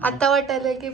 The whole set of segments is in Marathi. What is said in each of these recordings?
आता वाटायला की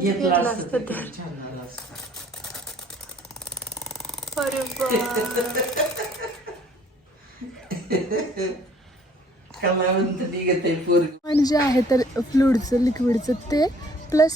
घेतलं घेतलं असतं असतं ते तर खूप छान झालं असतं. अरे कमावून तर निघत आहे पोरगी. आणि जे आहे तर फ्लुडचं लिक्विडचं ते प्लस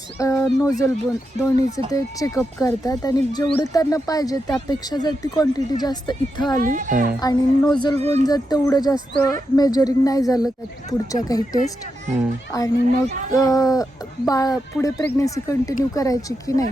नोझल बोन दोन्हीचं ते चेकअप करतात आणि जेवढं त्यांना पाहिजे त्यापेक्षा जर ती क्वांटिटी जास्त इथं आली आणि नोझल बोन जर तेवढं जास्त मेजरिंग नाही झालं त्यात पुढच्या काही टेस्ट आणि मग अं, बाळ पुढे प्रेग्नेन्सी कंटिन्यू करायची की नाही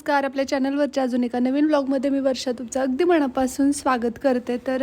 नमस्कार. आपल्या चॅनलवरच्या अजून एका नवीन ब्लॉगमध्ये मी वर्षा तुमचं अगदी मनापासून स्वागत करते. तर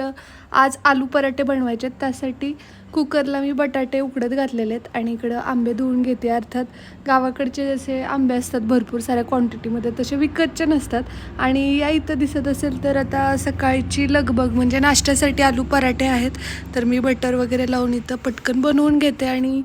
आज आलू पराठे बनवायचे आहेत. त्यासाठी कुकरला मी बटाटे उकडत घातलेले आहेत आणि इकडं आंबे धुवून घेते. अर्थात गावाकडचे जसे आंबे असतात भरपूर साऱ्या क्वांटिटीमध्ये तसे विकतचे नसतात. आणि या इथं दिसत असेल तर आता सकाळची लगबग म्हणजे नाश्त्यासाठी आलू पराठे आहेत. तर मी बटर वगैरे लावून इथं पटकन बनवून घेते आणि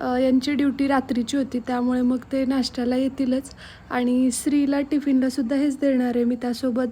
यांची ड्युटी रात्रीची होती त्यामुळे मग ते नाश्त्याला येतीलच. आणि स्त्रीला टिफिनला सुद्धा हेच देणार आहे मी त्यासोबत.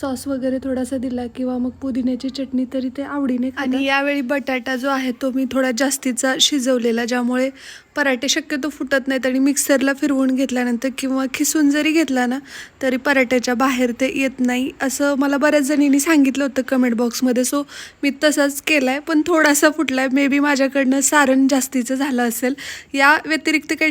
सॉस वगैरे थोडासा दिला किंवा मग पुदिन्याची चटणी तरी ते आवडीने आणि यावेळी बटाटा जो आहे तो मी थोडा जास्तीचा शिजवलेला ज्यामुळे पराठे शक्यतो फुटत नाहीत आणि मिक्सरला फिरवून घेतल्यानंतर किंवा खिसून जरी घेतला ना तरी पराठ्याच्या बाहेर ते येत नाही असं मला बऱ्याच जणींनी सांगितलं होतं कमेंट बॉक्समध्ये सो मी तसाच केला आहे पण थोडासा फुटला आहे मे बी माझ्याकडनं सारण जास्तीचं झालं असेल. या व्यतिरिक्त काही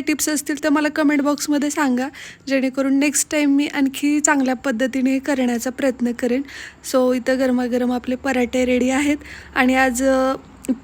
टिप्स असतील तर मला कमेंट बॉक्समध्ये सांगा. जेणेकरून नेक्स्ट टाईम मी आणखी चांगल्या पद्धतीने करण्याचा प्रयत्न प्रयत्न करेन. सो इथं गरमागरम आपले पराठे रेडी आहेत. आणि आज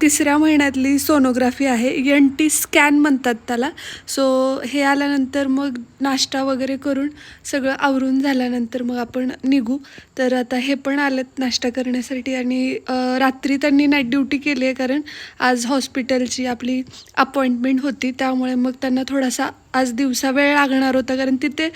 तिसऱ्या महिन्यातली सोनोग्राफी आहे. एन टी स्कॅन म्हणतात त्याला. सो हे आल्यानंतर मग नाश्ता वगैरे करून सगळं आवरून झाल्यानंतर मग आपण निघू. तर आता हे पण आलेत नाश्ता करण्यासाठी. आणि रात्री त्यांनी नाईट ड्युटी केली आहे कारण आज हॉस्पिटलची आपली अपॉइंटमेंट होती. त्यामुळे मग त्यांना थोडासा आज दिवसा वेळ लागणार होता कारण तिथे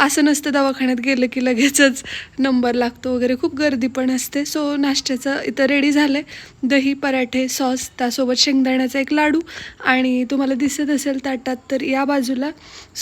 असं नसतं दवाखान्यात गेलं की लगेचच नंबर लागतो वगैरे. खूप गर्दी पण असते. सो नाश्त्याचं इथं रेडी झालं आहे दही पराठे सॉस त्यासोबत शेंगदाण्याचा एक लाडू आणि तुम्हाला दिसत असेल ताटात तर या बाजूला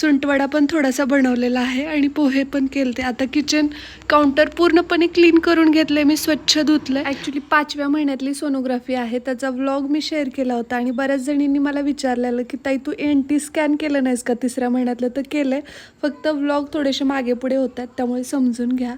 सुंटवडा पण थोडासा बनवलेला आहे आणि पोहे पण केलते. आता किचन काउंटर पूर्णपणे क्लीन करून घेतलं मी स्वच्छ धुतलं ॲक्च्युली पाचव्या महिन्यातली सोनोग्राफी आहे. त्याचा व्लॉग मी शेअर केला होता आणि बऱ्याच जणींनी मला विचारलेलं की ताई तू एन टी स्कॅन केलं नाहीस का तिसऱ्या महिन्यातलं तर केलंय. फक्त व्लॉग थोडेसे मागे पुढे होतात त्यामुळे समजून घ्या.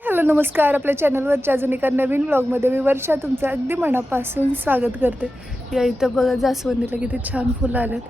हॅलो नमस्कार. आपल्या चॅनलवरच्या अजून एका नवीन ब्लॉगमध्ये मी वर्षा तुमचं अगदी मनापासून स्वागत करते. या इथं बघा जास्वंदीला किती छान फुलं आलेत.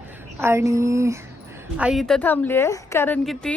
आणि आई इथं थांबली आहे कारण की ती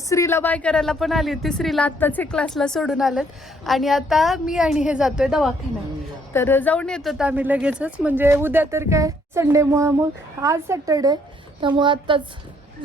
स्त्रीला बाय करायला पण आली होती. स्त्रीला आत्ताच हे क्लासला सोडून आलेत. आणि आता मी आणि हे जातोय दवाखान्यात. तर जाऊन येतो आम्ही लगेचच. म्हणजे उद्या तर काय? संडेमुळं मग आज सॅटरडे त्यामुळं आत्ताच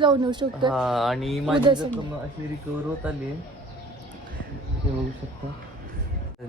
जाऊन येऊ शकतो हा आणि माझी उद्या जखम अशी रिकवर होत आली. हे बघू शकता.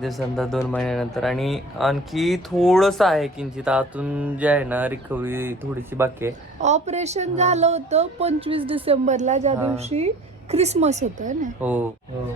दिवसांदा दोन महिन्यानंतर. आणि आणखी थोडस आहे किंचित. आतून जे आहे ना रिकव्हरी थोडीशी बाकी आहे. ऑपरेशन झालं होतं पंचवीस डिसेंबरला ज्या हा. दिवशी क्रिसमस होतं ना? हो. हो.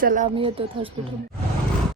चला आम्ही येतो हॉस्पिटल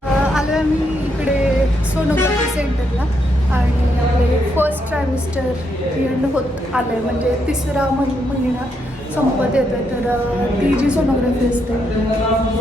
आलो आम्ही इकडे सोनोग्राफी सेंटरला. आणि आपले फर्स्ट ट्रायमिस्टर एंड होत आलं आहे म्हणजे तिसरा महि महिना संपत येतो आहे तर ती जी सोनोग्राफी असते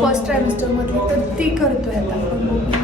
फर्स्ट ट्रायमिस्टरमधली तर ती करतो आहे आता आपण.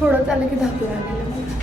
थोडं चाललं की धाकलं लागेल मला.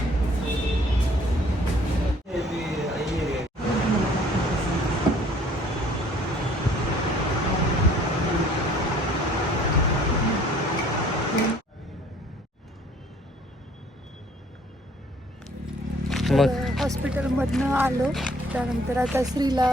मग हॉस्पिटलमधनं आलो. त्यानंतर आता श्रीला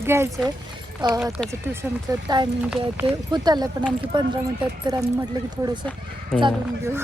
घ्यायचं आहे त्याचं ट्युशनचं टायमिंग जे आहे ते होत आलं पण आणखी पंधरा मिनटात तर आम्ही म्हटलं की थोडंसं चालून घेऊ.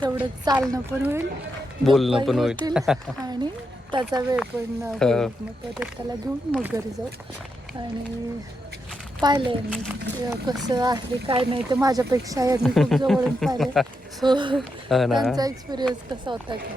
तेवढं चालणं पण होईल. बोलणं पण होईल. आणि त्याचा वेळ पण मग परत त्याला घेऊन मग घरी जाऊ. आणि पाहिलंय मी कसं आहे काय नाही ते माझ्यापेक्षा यांनी खूप जवळून पाहिलंय. सो हो. त्यांचा एक्सपिरियन्स कसा होता की?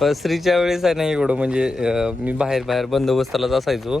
पसरीच्या वेळेस आहे ना एवढं म्हणजे अं, मी बाहेर बाहेर बंदोबस्तालाच असायचो.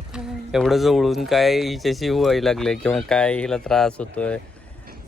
एवढं जवळून काय हिच्याशी व्हायला लागले किंवा काय हिला त्रास होतोय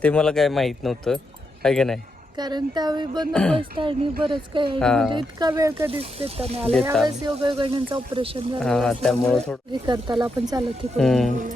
ते मला काय माहीत नव्हतं. काय का नाही? कारण त्यावेळी बंदोबस्त आणि बरंच काही आहे. हा. म्हणजे इतका वेळ कधीच देता नाही. आला देता यावेळेस योगायोगाने ऑपरेशन हा, झालं. त्यामुळं थोडं- हे करताला पण चालत हम्म.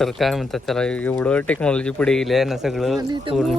तर काय म्हणतात त्याला एवढं टेक्नॉलॉजी पुढे गेली आहे ना सगळं पूर्ण.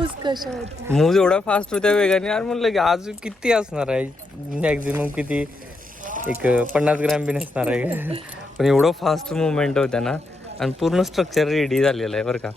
मूज एवढा फास्ट होत्या वेगाने. आणि म्हणलं की आज किती असणार आहे? मॅक्झिमम किती? एक पन्नास ग्रॅम बी नसणार आहे पण एवढं फास्ट मुवमेंट होत्या ना. आणि पूर्ण स्ट्रक्चर रेडी झालेलं आहे बरं का.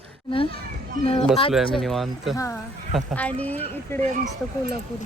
बसलोय आम्ही निवांत. हा. आणि इकडे मस्त कोल्हापूर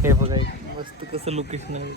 हे बघा मस्त कसं लोकेशन आहे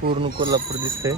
पूर्ण कोल्हापूर दिसतंय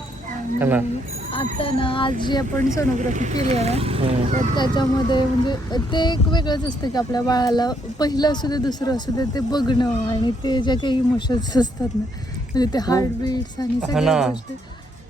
है ना? आणि आता ना आज जी आपण सोनोग्राफी केली आहे ना हम्म. तर त्याच्यामध्ये म्हणजे ते एक वेगळंच असतं की आपल्या बाळाला पहिलं असू दे दुसरं असू दे ते बघणं आणि ते ज्या काही इमोशन्स असतात ना म्हणजे ते हार्टबीट्स आणि हा सगळ्या ना. गोष्टी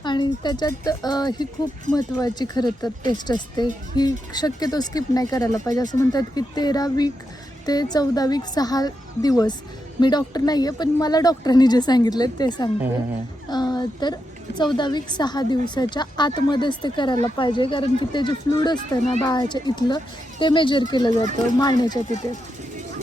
आणि त्याच्यात अं, ही खूप महत्त्वाची खरं तर टेस्ट असते ही शक्यतो स्किप नाही करायला पाहिजे असं म्हणतात की तेरा वीक ते चौदा वीक सहा दिवस मी डॉक्टर नाही आहे पण मला डॉक्टरांनी जे सांगितलं ते सांगते. तर चौदा वीक सहा दिवसाच्या आतमध्येच ते करायला पाहिजे कारण की ते जे फ्लूड असतं ना बाळाच्या इथलं ते मेजर केलं जातं मारण्याच्या तिथे.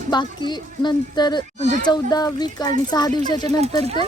बाकी नंतर म्हणजे चौदा वीक आणि सहा दिवसाच्या नंतर ते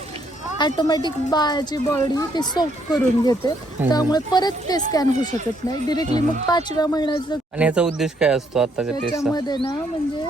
ॲटोमॅटिक बाळाची बॉडी ते सोप करून घेते. त्यामुळे परत ते स्कॅन होऊ शकत नाही. डिरेक्टली मग पाचव्या महिन्याचं आणि याचा उद्देश काय असतो टेस्टचा त्याच्यामध्ये ना म्हणजे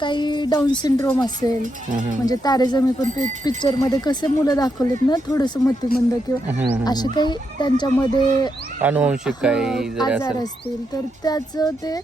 काही डाऊन सिंड्रोम असेल म्हणजे तारे जमी पण पिक्चरमध्ये कसे मुलं दाखवलेत ना थोडंसं मतिमंद किंवा असे काही त्यांच्यामध्ये अनुवंशिक काही आजार असतील तर त्याचं ते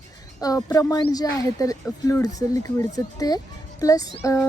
प्रमाण जे आहे तर फ्लुडचं लिक्विडचं ते प्लस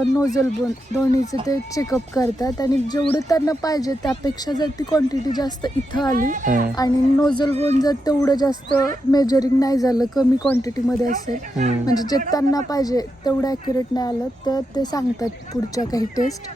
नोझल बोन दोन्हीचं ते चेकअप करतात आणि जेवढं त्यांना पाहिजे त्यापेक्षा जर ती क्वांटिटी जास्त इथं आली. आणि नोझल बोन जर तेवढं जास्त मेजरिंग नाही झालं कमी क्वांटिटीमध्ये असेल. म्हणजे जे त्यांना पाहिजे तेवढं ॲक्युरेट नाही आलं तर ते सांगतात पुढच्या काही टेस्ट.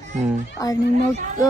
आणि मग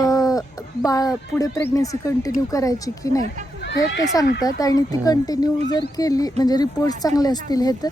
बाळ पुढे प्रेग्नेन्सी कंटिन्यू करायची की नाही हे ते सांगतात आणि ती कंटिन्यू जर केली म्हणजे रिपोर्ट चांगले असतील हे तर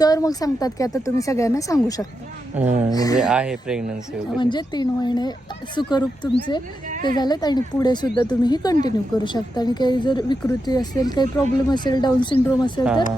तर मग सांगतात की आता तुम्ही सगळ्यांना सांगू शकता. म्हणजे आहे प्रेग्नन्सी म्हणजे तीन महिने सुखरूप तुमचे ते झालेत आणि पुढे सुद्धा तुम्ही ही कंटिन्यू करू शकता आणि काही जर विकृती असेल काही प्रॉब्लेम असेल डाऊन सिंड्रोम असेल तर.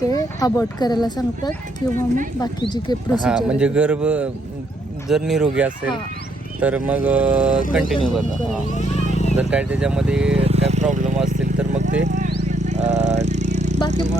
ते अबॉर्ट करायला सांगतात किंवा मग बाकीची काही हा प्रोसिजर म्हणजे गर्भ जर निरोगी असेल. तर मग कंटिन्यू करणं हा. जर काय त्याच्यामध्ये काय प्रॉब्लेम असतील तर मग बाकी ते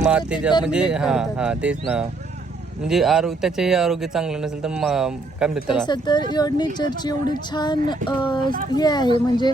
मातेच्या म्हणजे हा. हा तेच ना म्हणजे आरोग्य त्याचे आरोग्य चांगलं नसेल तर मा- काय म्हणतात त्याला तसं तर योर नेचरची एवढी छान अ, हे आहे म्हणजे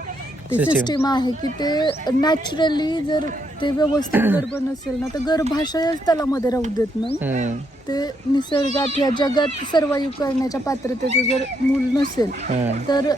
ती System. सिस्टीम आहे की ते नॅचरली जर ते व्यवस्थित गर्भ नसेल ना तर गर्भाशयच त्याला मध्ये राहू देत नाही हम्म, ते निसर्गात या जगात सर्वाईव्ह करण्याच्या पात्रतेचं जर मूल नसेल हम्म. तर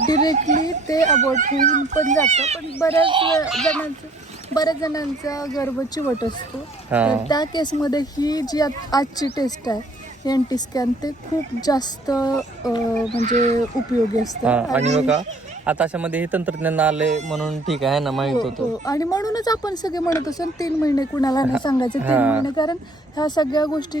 डिरेक्टली ते अबॉर्ट होऊन पण जातं पण बऱ्याच वे- जणांचं बऱ्याच जणांचा गर्भ चिवट असतो. तर त्या केसमध्ये ही जी आत- आजची टेस्ट आहे एन टी स्कॅन ते खूप जास्त अं, म्हणजे उपयोगी असतं हा, आणि बघा आता अशामध्ये हे तंत्रज्ञान आलंय म्हणून ठीक आहे ना माहीत हो, होतं हो. आणि म्हणूनच आपण सगळे म्हणत असो तीन महिने कुणाला नाही सांगायचे तीन हा. महिने कारण ह्या सगळ्या गोष्टी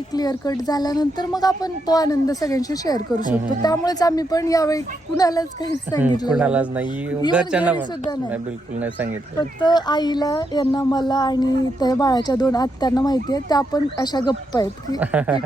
क्लिअर कट झाल्यानंतर मग आपण तो आनंद सगळ्यांशी शेअर करू शकतो त्यामुळेच आम्ही पण यावेळी कुणालाच काहीच सांगितलं कुणालाच नाही. नाही Even घरच्यांना घरी सुद्धा पण नाही. नाही बिलकुल नाही सांगितलं फक्त आईला यांना मला आणि त्या बाळाच्या दोन आत्यांना माहिती आहे त्या पण अशा गप्प आहेत की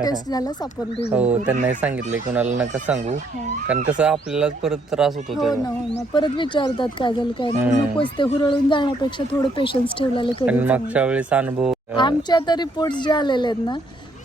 टेस्ट झाल्यास आपण reveal हो करू. त्यांनाही सांगितलंय कोणाला नका सांगू हा. कारण कसं आपल्याला परत त्रास होतो हो हो ना परत विचारतात काय झालं काय नाही हम्म. नकोच ते हुरळून जाण्यापेक्षा थोडं पेशन्स ठेवलेलं आणि. मागच्या वेळेस अनुभव आमचे आता रिपोर्ट जे आलेले आहेत ना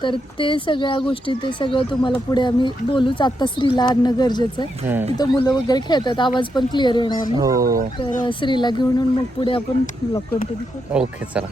तर ते सगळ्या गोष्टी ते सगळं तुम्हाला पुढे आम्ही बोलूच. आता श्रीला आणणं गरजेचं आहे. तिथं मुलं वगैरे खेळतात आवाज पण क्लिअर येणार ना. हो. तर श्रीला घेऊन येऊन मग पुढे आपण ब्लॉग कंटिन्यू करू. ओके चला.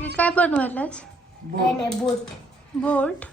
मी काय बनवायलाच बोट. बोट?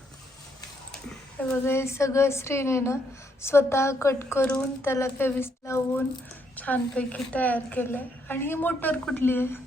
बघा हे सगळं श्रीने ना. स्वतः कट करून त्याला फेविस लावून छानपैकी तयार केलंय. आणि ही मोटर कुठली आहे?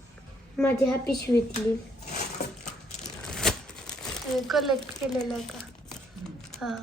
माझी ह्या पिशवीतली. कलेक्ट केलेलं आहे का? हां.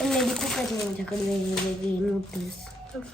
ऑलरेडी खूप आहेत माझ्याकडे वेगवेगळे नोटीस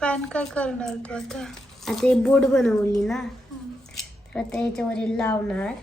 फॅन काय करणार तू आता? आता हे बोर्ड बनवली ना? तर आता याच्यावर हे लावणार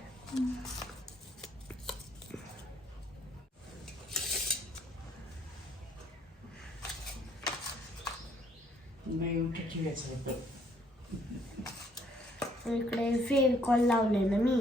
इकडे फेविकॉल लावलंय ना मी.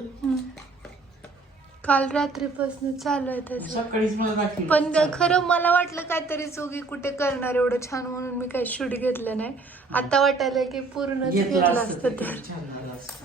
काल रात्रीपासून चालू आहे त्याचं. सकाळीच मला दाखवलं. पण ते खरं मला वाटलं काहीतरी चुकी कुठे करणार एवढं छान म्हणून मी काही शूट घेतलं नाही. आता वाटायला की पूर्णच घेतलं घेतलं असतं असतं तर तर. छान झालं असतं.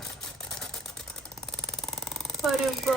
अरे बा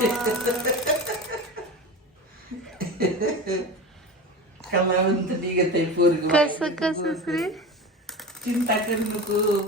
कलावंत निघत आहे पोरग. कसं कसं श्री? चिंता करू नको.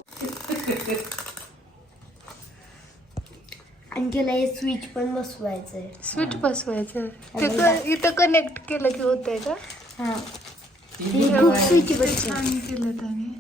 आणि हे स्विच पण बसवायचंय. स्विच बसवायचं ते क- इथं कनेक्ट केलं की होतंय का? हा. हे खूप स्विच बसवायचे. छान केलं त्याने.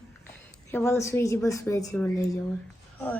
हे मला स्विच बसवायचे मला याच्यावर. होय.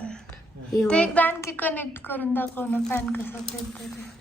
हे ते. एकदा आणखी कनेक्ट करून दाखव ना फॅन कसा फिरतो ते.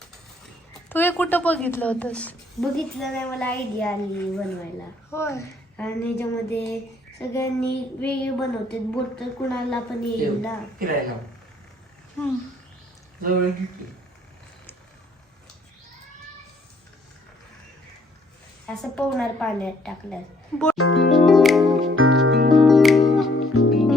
तू हे कुठं बघितलं होतंस? बघितलं नाही मला आयडिया आली बनवायला. होय. आणि याच्यामध्ये सगळ्यांनी वेगळे बनवतात. बोट तर कुणाला पण येईल ना. फिरायला. हम्म. जवळ घेतली असं पवनार पाण्यात टाकल्यास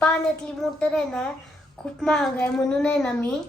पाण्यातली मोटर आहे ना खूप महाग आहे म्हणून आहे ना मी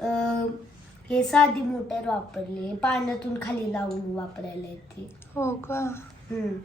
अं, हे साधी मोटर वापरली. पाण्यातून खाली लावून वापरायला येते. हो का? हम्म.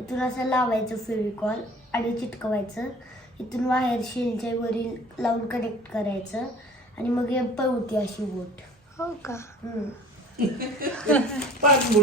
इथून असं लावायचं फेविकॉल आणि चिटकवायचं. इथून वायर शेलच्या वरील लावून कनेक्ट करायचं. आणि मग पळवते अशी बोट. हो का? हम्म. पाच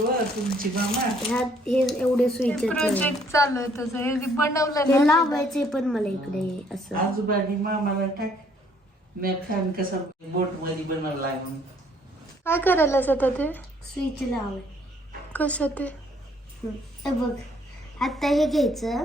बा तुमची मामा. ह्यात हे एवढे स्विच प्रोजेक्ट चालू आहे हे बनवलं हे ना लावायचे पण मला इकडे असं. आजूबाजी मामाला टाक. मी फॅन कसा बोटमध्ये काय करायला आता ते? स्विच लावाय कसं ते? हम्म. हे बघ. आता हे घ्यायचं.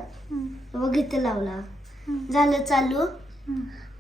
बघ इथं लावला. झालं चालू.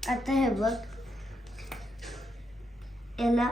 आता हे बघ. याला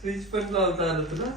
स्विच पण लावता आलं तुला.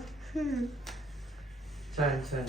छान छान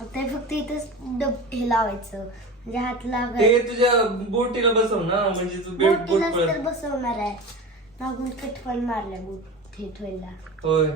आता हे फक्त इथंच डब हे लावायचं. म्हणजे हात ते लागायचं. तुझ्या बोटीला बसव ना म्हणजे तू बोट बोटीलाच तर बसवणार आहे. मागून होय.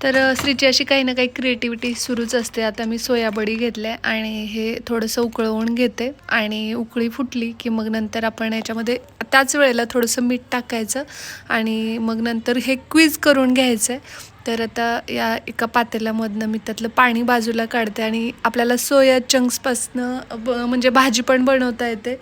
तर श्रीची अशी काही ना काही क्रिएटिव्हिटी सुरूच असते. आता मी सोयाबडी घेतल्या आणि हे थोडंसं उकळवून घेते आणि उकळी फुटली की मग नंतर आपण याच्यामध्ये त्याच वेळेला थोडंसं मीठ टाकायचं आणि मग नंतर हे क्वीज करून घ्यायचं आहे तर आता या एका पातेल्यामधनं मी त्यातलं पाणी बाजूला काढते आणि आपल्याला सोया चंक्सपासनं ब म्हणजे भाजी पण बनवता येते.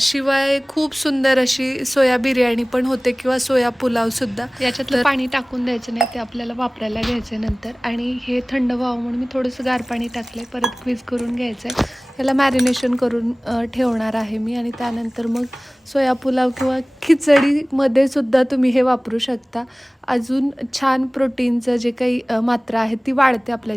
शिवाय खूप सुंदर अशी सोया बिर्याणी पण होते किंवा सोया पुलावसुद्धा याच्यातलं पाणी टाकून द्यायचं नाही ते आपल्याला वापरायला घ्यायचं आहे नंतर. आणि हे थंड व्हावं म्हणून मी थोडंसं गार पाणी टाकलं आहे परत क्वीज करून घ्यायचं आहे याला मॅरिनेशन करून ठेवणार आहे मी आणि त्यानंतर मग सोया पुलाव किंवा खिचडीमध्ये सुद्धा तुम्ही हे वापरू शकता. अजून छान प्रोटीनचं जे काही मात्रा आहे ती वाढते आपल्या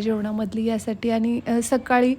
जेवणामधली यासाठी. आणि सकाळी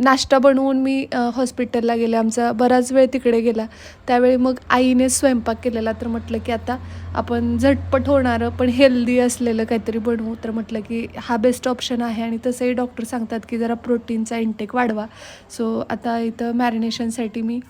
नाश्ता बनवून मी हॉस्पिटलला गेले. आमचा बराच वेळ तिकडे गेला. त्यावेळी मग आईने स्वयंपाक केलेला. तर म्हटलं की आता आपण झटपट होणारं पण हेल्दी असलेलं काहीतरी बनवू. तर म्हटलं की हा बेस्ट ऑप्शन आहे. आणि तसंही डॉक्टर सांगतात की जरा प्रोटीनचा इंटेक वाढवा. सो आता इथं मॅरिनेशनसाठी मी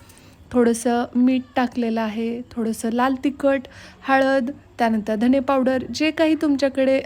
थोडंसं मीठ टाकलेलं आहे. थोडंसं लाल तिखट हळद त्यानंतर धने पावडर जे काही तुमच्याकडे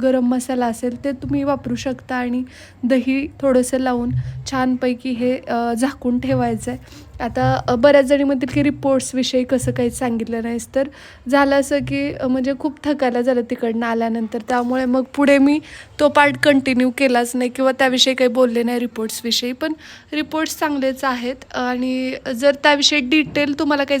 गरम मसाला असेल ते तुम्ही वापरू शकता आणि दही थोडंसं लावून छानपैकी हे झाकून ठेवायचं आहे. आता बऱ्याच जणी म्हणतील की रिपोर्ट्सविषयी कसं काही सांगितलं नाहीस तर झालं असं की म्हणजे खूप थकायला झालं तिकडनं आल्यानंतर. त्यामुळे मग पुढे मी तो पार्ट कंटिन्यू केलाच नाही किंवा त्याविषयी काही बोलले नाही रिपोर्ट्सविषयी पण रिपोर्ट्स चांगलेच आहेत आणि जर त्याविषयी डिटेल तुम्हाला काही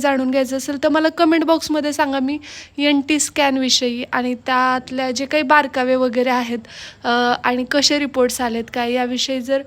जाणून घ्यायचं असेल तर मला कमेंट बॉक्समध्ये सांगा. मी एन टी स्कॅनविषयी आणि त्यातल्या जे काही बारकावे वगैरे आहेत आणि कसे रिपोर्ट्स आलेत काय याविषयी जर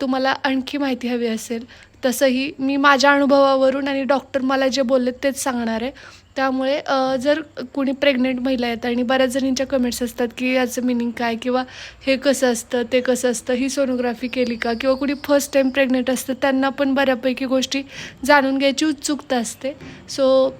तुम्हाला आणखी माहिती हवी असेल तसंही मी माझ्या अनुभवावरून आणि डॉक्टर मला जे बोलले तेच सांगणार आहे. त्यामुळे जर कुणी प्रेग्नेंट महिला आहेत आणि बऱ्याच जणींच्या कमेंट्स असतात की याचं मिनिंग काय किंवा हे कसं असतं ते कसं असतं ही सोनोग्राफी केली का किंवा कुणी फर्स्ट टाईम प्रेग्नेंट असतं त्यांना पण बऱ्यापैकी गोष्टी जाणून घ्यायची उत्सुकता असते. सो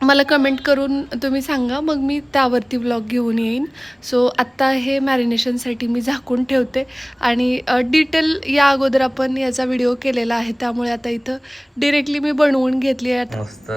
मला कमेंट करून तुम्ही सांगा मग मी त्यावरती ब्लॉग घेऊन येईन. सो आत्ता हे मॅरिनेशनसाठी मी झाकून ठेवते. आणि डिटेल या अगोदर आपण याचा व्हिडिओ केलेला आहे त्यामुळे आता इथं डिरेक्टली मी बनवून घेतली आहे मस्त.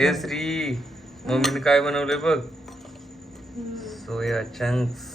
हे श्री मम्मीने काय बनवलंय बघ? सोया चंक्स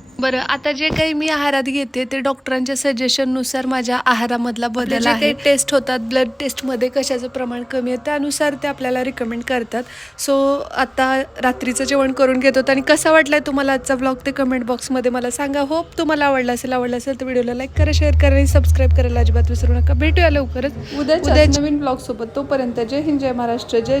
बरं आता जे काही मी आहारात घेते ते डॉक्टरांच्या सजेशननुसार माझ्या आहारामधला बदल आहे. टेस्ट होतात ब्लड टेस्टमध्ये कशाचं प्रमाण कमी आहे त्यानुसार ते आपल्याला रिकमेंड करतात. सो आता रात्रीचं जेवण करून घेतो आणि कसा वाटलाय तुम्हाला आजचा ब्लॉग ते कमेंट बॉक्समध्ये मला सांगा. होप तुम्हाला आवडला असेल आवडला असेल तर व्हिडिओला लाईक करा शेअर करा आणि सबस्क्राईब करायला अजिबात विसरू नका. भेटूया लवकरच. उद्याच्या नवीन ब्लॉग सोबत तोपर्यंत जय हिंद जय महाराष्ट्र जय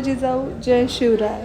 जिजाऊ जय शिवराय.